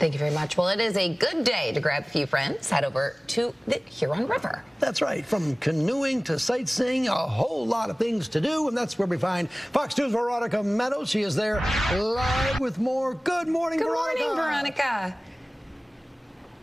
Thank you very much. Well, it is a good day to grab a few friends, head over to the Huron River. That's right. From canoeing to sightseeing, a whole lot of things to do, and that's where we find Fox 2's Veronica Meadows. She is there live with more. Good morning, good Veronica. Good morning, Veronica.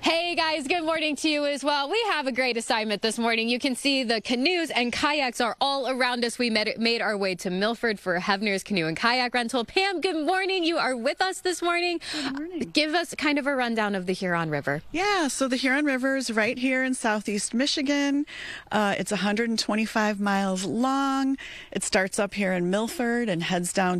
Hey guys, good morning to you as well. We have a great assignment this morning. You can see the canoes and kayaks are all around us. We made our way to Milford for Heavner's Canoe and Kayak Rental. Pam, good morning. You are with us this morning. Good morning. Give us kind of a rundown of the Huron River. Yeah, so the Huron River is right here in southeast Michigan. Uh, it's 125 miles long. It starts up here in Milford and heads down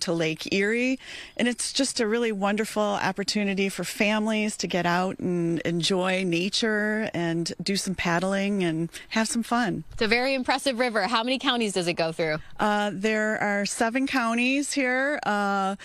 to Lake Erie. And it's just a really wonderful opportunity for families to get out and enjoy enjoy nature and do some paddling and have some fun. It's a very impressive river. How many counties does it go through? Uh, there are seven counties here. Uh,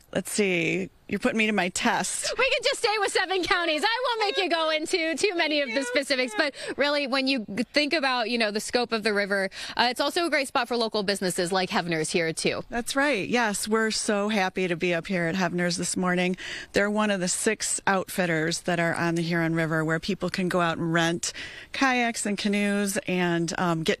let's see, you're putting me to my test. We could just stay with seven counties. I won't make you go into too many of the specifics, but really, when you think about you know the scope of the river, uh, it's also a great spot for local businesses like Heavner's here too. That's right. Yes, we're so happy to be up here at Heavner's this morning. They're one of the six outfitters that are on the Huron River where people can go out and rent kayaks and canoes and um, get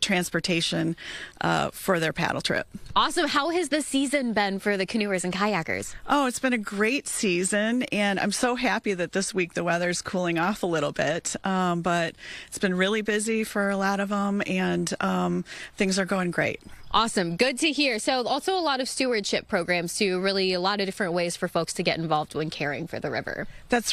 transportation uh, for their paddle trip. Awesome. How has the season been for the canoers and kayakers? Oh, it's been a great great season, and I'm so happy that this week the weather's cooling off a little bit. Um, but it's been really busy for a lot of them, and um, things are going great. Awesome. Good to hear. So, also a lot of stewardship programs, too. Really, a lot of different ways for folks to get involved when caring for the river. That's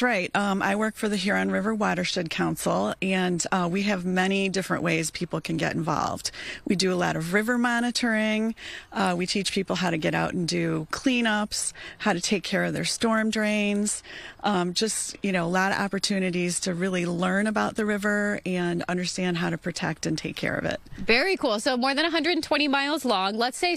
right. Um, I work for the Huron River Watershed Council, and uh, we have many different ways people can get involved. We do a lot of river monitoring. Uh, we teach people how to get out and do cleanups, how to take care of their storm drains. Um, just, you know, a lot of opportunities to really learn about the river and understand how to protect and take care of it. Very cool. So, more than 120 miles miles long. Let's say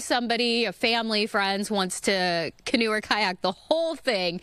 somebody, a family, friends, wants to canoe or kayak the whole thing.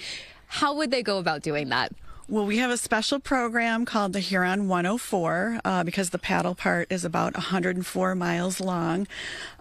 How would they go about doing that? Well, we have a special program called the Huron 104 uh, because the paddle part is about 104 miles long.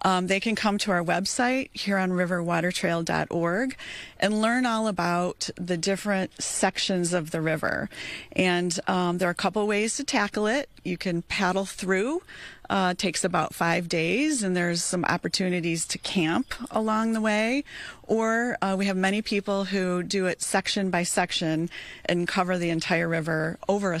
Um, they can come to our website, HuronRiverWaterTrail.org, and learn all about the different sections of the river. And um, there are a couple ways to tackle it. You can paddle through. Uh, takes about five days, and there's some opportunities to camp along the way. Or uh, we have many people who do it section by section and cover the entire river over a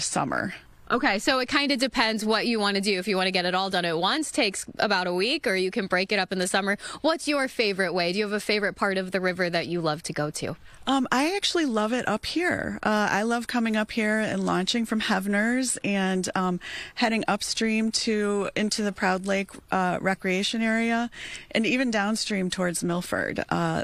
summer. Okay, so it kind of depends what you want to do. If you want to get it all done at once, takes about a week, or you can break it up in the summer. What's your favorite way? Do you have a favorite part of the river that you love to go to? Um, I actually love it up here. Uh, I love coming up here and launching from Heavner's and um, heading upstream to into the Proud Lake uh, recreation area, and even downstream towards Milford. Uh,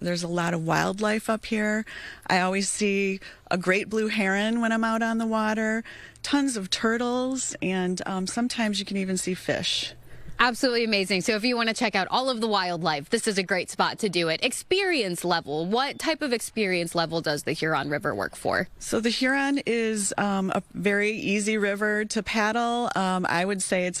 there's a lot of wildlife up here. I always see a great blue heron when I'm out on the water, tons of turtles, and um, sometimes you can even see fish. Absolutely amazing. So if you want to check out all of the wildlife, this is a great spot to do it. Experience level. What type of experience level does the Huron River work for? So the Huron is um, a very easy river to paddle. Um, I would say it's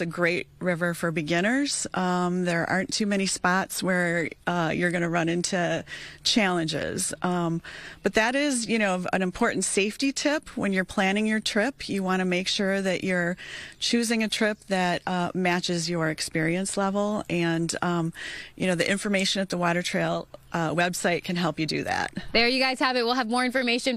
a great river for beginners. Um, there aren't too many spots where uh, you're going to run into challenges. Um, but that is, you know, an important safety tip when you're planning your trip. You want to make sure that you're choosing a trip that uh, matches your experience experience level. And, um, you know, the information at the Water Trail uh, website can help you do that. There you guys have it. We'll have more information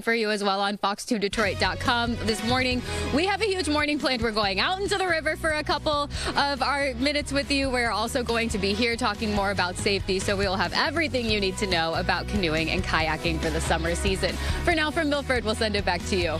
for you as well on fox2detroit.com this morning. We have a huge morning planned. We're going out into the river for a couple of our minutes with you. We're also going to be here talking more about safety, so we will have everything you need to know about canoeing and kayaking for the summer season. For now, from Milford, we'll send it back to you.